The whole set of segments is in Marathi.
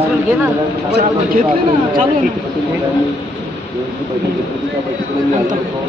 झाल्या ना, चालू आहे ना. बैठक होतो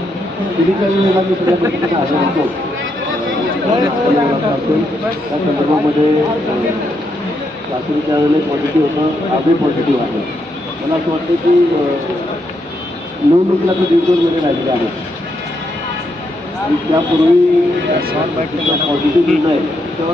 तिन्ही काही वेळेला मी सगळ्या बैठकीला हजर होतो अं, त्या संदर्भामध्ये शासन त्यावेळेला पॉझिटिव्ह होतं आजही पॉझिटिव्ह आहे मला असं वाटतं की निवडणुकीला तर दीड दोन महिने राहिलेले आहेत आणि त्यापूर्वी पॉझिटिव्ह निर्णय तर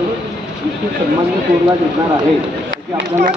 निश्चित सन्मान्य कोरला देणार आहे. याची आपल्याला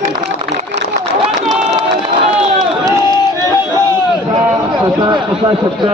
तसा तसा शब्द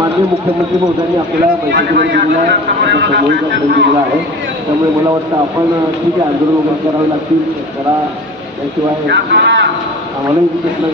माननीय मुख्यमंत्री महोदयांनी आपल्याला बैठकीमध्ये दिलेला आहे. समोरचा दिलेला आहे. त्यामुळे मला वाटतं आपण ठीक आहे आंदोलन वगैरे करावे लागतील. करा. त्याशिवाय आम्हालाही त्यातलं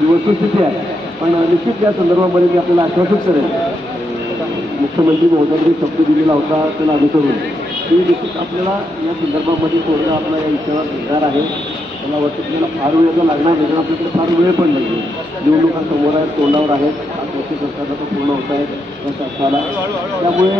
ही वस्तुस्थिती आहे. पण निश्चित या संदर्भामध्ये मी आपल्याला आश्वासित करेन. मुख्यमंत्री महोदयांनी शब्द दिलेला होता त्याला अनुसरून ती देखील आपल्याला या संदर्भामध्ये थोडं आपला या विषयावर घेणार आहे. मला वाटतं की फार वेळ तर लागणार नाही आपल्याकडे फार वेळ पण नाही निवडणुका समोर आहेत तोंडावर आहेत आज वर्ष सरकारला तर पूर्ण होत आहेत या शासनाला त्यामुळे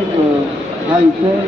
हा विषय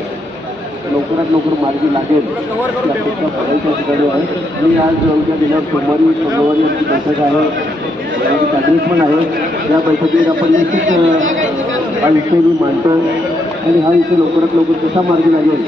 लवकरात लवकर मार्गी लागेल. ही अपेक्षा बघायच्या ठिकाणी आहे. आणि आज उद्या गेल्या सोमवारी सोमवारी आमची बैठक आहे. आणि कॅबिनेट पण आहे. या बैठकीत आपण निश्चित हा विषय मी मांडतो आणि हा इथे लवकरात लवकर कसा मार्गी लागेल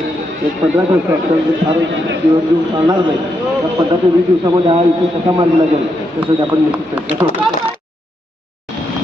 एक पंधरा दिवस असतात म्हणजे फार दिवस दिवस चालणार नाही. त्या पंधरा ते वीस दिवसामध्ये हा इथे कसा मार्गी लागेल त्यासाठी आपण निश्चित प्रयत्न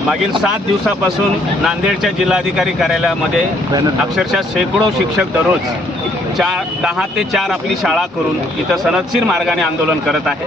मागील सात दिवसापासून नांदेडच्या जिल्हाधिकारी कार्यालयामध्ये अक्षरशः शेकडो शिक्षक दररोज चार दहा ते चार आपली शाळा करून इथं सनदशीर मार्गाने आंदोलन करत आहे.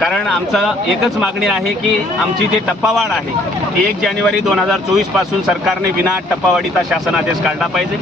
कारण आमचं एकच मागणी आहे की आमची जी टप्पावाढ आहे ती एक जानेवारी दोन हजार चोवीसपासून सरकारने विना टप्पावाढीचा शासनादेश काढला पाहिजे.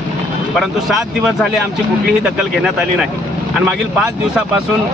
परंतु सात दिवस झाले आमची कुठलीही दखल घेण्यात आली नाही. आणि मागील पाच दिवसापासून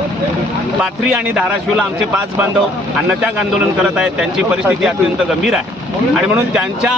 पाथरी आणि धाराशिवला आमचे पाच बांधव अन्नत्याग आंदोलन करत आहेत. त्यांची परिस्थिती अत्यंत गंभीर आहे. आणि म्हणून त्यांच्या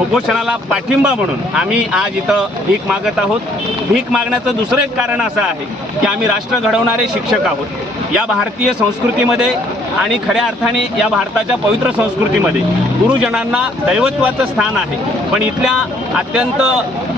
उपोषणाला पाठिंबा म्हणून आम्ही आज इथं भीक मागत आहोत. भीक मागण्याचं दुसरं एक कारण असं आहे की आम्ही राष्ट्र घडवणारे शिक्षक आहोत. या भारतीय संस्कृतीमध्ये आणि खऱ्या अर्थाने या भारताच्या पवित्र संस्कृतीमध्ये. गुरुजनांना दैवत्वाचं स्थान आहे. पण इथल्या अत्यंत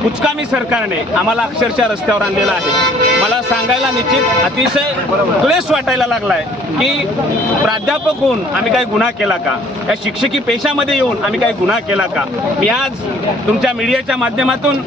कुचकामी सरकारने आम्हाला अक्षरशः रस्त्यावर आणलेलं आहे. मला सांगायला निश्चित अतिशय क्लेश वाटायला लागला आहे की प्राध्यापक होऊन आम्ही काही गुन्हा केला का? या शिक्षकी पेशामध्ये येऊन आम्ही काही गुन्हा केला का? मी आज तुमच्या मीडियाच्या माध्यमातून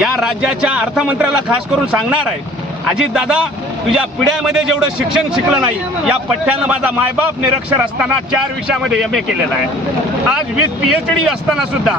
या राज्याच्या अर्थमंत्र्याला खास करून सांगणार आहे. अजितदादा तुझ्या पिढ्यामध्ये जेवढं शिक्षण शिकलं नाही या पठ्ठ्यानं माझा मायबाप निरक्षर असताना चार विषयामध्ये एम ए केलेला आहे. आज वीज पी एच डी असताना सुद्धा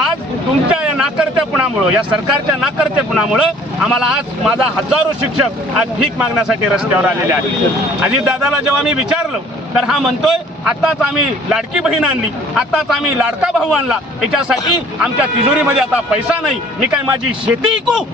आज तुमच्या या नाकर्तेपणामुळं या सरकारच्या नाकर्तेपणामुळं आम्हाला आज माझा हजारो शिक्षक आज भीक मागण्यासाठी रस्त्यावर आलेले आहेत. अजित दादाला जेव्हा मी विचारलं तर हा म्हणतोय आताच आम्ही लाडकी बहीण आणली आताच आम्ही लाडका भाऊ आणला याच्यासाठी आमच्या तिजोरीमध्ये आता पैसा नाही मी काय माझी शेती ऐकू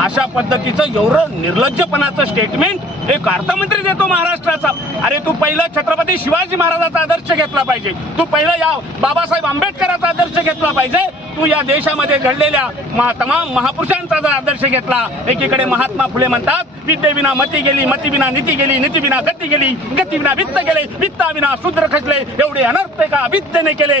अशा पद्धतीचं एवढं निर्लज्जपणाचं स्टेटमेंट एक अर्थमंत्री देतो महाराष्ट्राचा. अरे तू पहिला छत्रपती शिवाजी महाराजाचा आदर्श घेतला पाहिजे. तू पहिलं या बाबासाहेब आंबेडकरांचा आदर्श घेतला पाहिजे. तू या देशामध्ये घडलेल्या महा तमाम महापुरुषांचा जर आदर्श घेतला एकीकडे महात्मा फुले म्हणतात विद्येविना मती गेली मतीविना नीती गेली नीतीविना गती गेली गतीविना वित्त गेले वित्ताविना शूद्र खचले एवढे अनर्थ का विद्येने केले?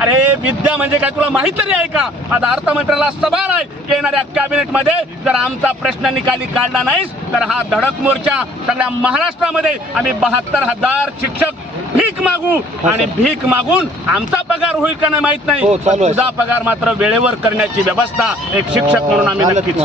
अरे विद्या म्हणजे काय? तुला माहीत तरी आहे का? आता अर्थमंत्र्याला सवाल आहे. येणाऱ्या कॅबिनेटमध्ये जर आमचा प्रश्न निकाली काढला नाहीस तर हा धडक मोर्चा सगळ्या महाराष्ट्रामध्ये. आम्ही बहात्तर हजार शिक्षक भीक मागू आणि भीक मागून आमचा पगार होईल का नाही माहीत नाही. हो. तुझा पगार मात्र वेळेवर करण्याची व्यवस्था एक शिक्षक म्हणून आम्ही नक्कीच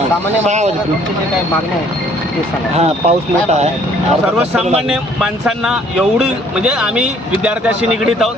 हा पाऊस मोठा आहे. सर्वसामान्य माणसांना एवढी म्हणजे आम्ही विद्यार्थ्याशी निगडीत आहोत.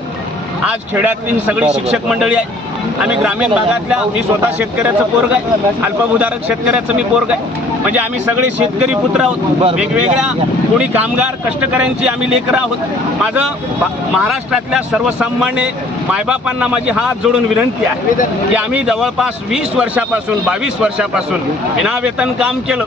आज खेड्यातली सगळी शिक्षक मंडळी आहे. आम्ही ग्रामीण भागातल्या मी स्वतः शेतकऱ्याचं पोरग आहे. अल्पभूधारक शेतकऱ्याचं मी पोरग आहे. म्हणजे आम्ही सगळे शेतकरी पुत्र आहोत. वेगवेगळ्या कोणी कामगार कष्टकऱ्यांची आम्ही लेकरं आहोत. माझं महाराष्ट्रातल्या सर्वसामान्य मायबापांना माझी हात जोडून विनंती आहे की आम्ही जवळपास वीस वर्षापासून बावीस वर्षापासून विनावेतन काम केलं.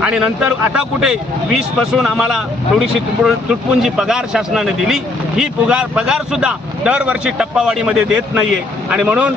आणि नंतर आता कुठे वीसपासून आम्हाला थोडीशी तुटपुं- तुटपुंजी पगार शासनाने दिली. ही पगार पगारसुद्धा दरवर्षी टप्पावाढीमध्ये देत नाहीये. आणि म्हणून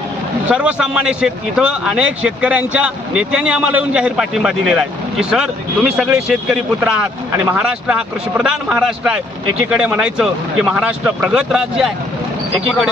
सर्वसामान्य शेत इथं अनेक शेतकऱ्यांच्या नेत्यांनी आम्हाला येऊन जाहीर पाठिंबा दिलेला आहे. की सर तुम्ही सगळे शेतकरी पुत्र आहात आणि महाराष्ट्र हा कृषीप्रधान महाराष्ट्र आहे. एकीकडे म्हणायचं की महाराष्ट्र प्रगत राज्य आहे. एकीकडे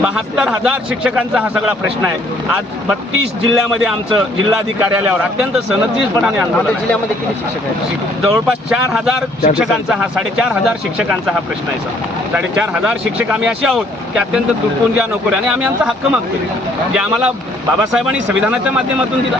बहात्तर हजार शिक्षकांचा हा सगळा प्रश्न आहे. आज बत्तीस जिल्ह्यामध्ये आमचं जिल्हाधिकारी कार्यालयावर अत्यंत नांदेड आहे. जिल्ह्यामध्ये किती शिक्षक आहेत? जवळपास चार हजार शिक्षकांचा हा साडेचार हजार शिक्षकांचा हा प्रश्न आहे सर. साडेचार हजार शिक्षक आम्ही असे आहोत की अत्यंत तुटपुंजा नोकरी आणि आम्ही आमचा हक्क मागतो जे आम्हाला बाबासाहेबांनी संविधानाच्या माध्यमातून दिला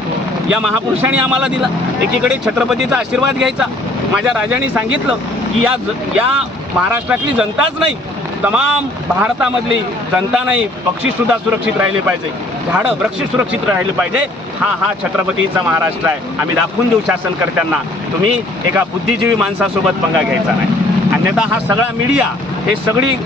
या महापुरुषांनी आम्हाला दिला एकीकडे छत्रपतीचा आशीर्वाद घ्यायचा. माझ्या राजांनी सांगितलं की या या महाराष्ट्रातली जनताच नाही तमाम भारतामधली जनता नाही पक्षीसुद्धा सुरक्षित राहिले पाहिजे. झाडं वृक्ष सुरक्षित राहिले पाहिजे. हा हा छत्रपतीचा महाराष्ट्र आहे. आम्ही दाखवून देऊ शासनकर्त्यांना. तुम्ही एका बुद्धिजीवी माणसासोबत पंगा घ्यायचा नाही. अन्यथा हा सगळा मीडिया हे सगळी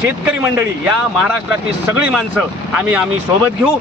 शेतकरी मंडळी या महाराष्ट्रातली सगळी माणसं आम्ही आम्ही सोबत घेऊ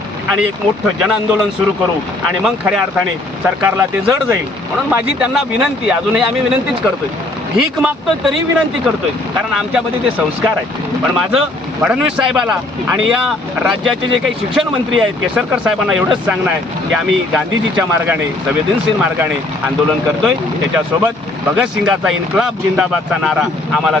आणि एक मोठं जनआंदोलन सुरू करू आणि मग खऱ्या अर्थाने सरकारला ते जड जाईल. म्हणून माझी त्यांना विनंती अजूनही आम्ही विनंतीच करतोय. भीक मागतोय तरी विनंती करतोय. कारण आमच्यामध्ये ते संस्कार आहेत. पण माझं फडणवीस साहेबाला आणि या राज्याचे जे काही शिक्षण मंत्री आहेत केसरकर साहेबांना एवढंच सांगणं आहे की आम्ही गांधीजीच्या मार्गाने संवेदनशील मार्गाने आंदोलन करतोय. त्याच्यासोबत भगतसिंगाचा इन्कलाब जिंदाबादचा नारा आम्हाला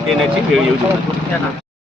देण्याची वेळ येऊ शकतो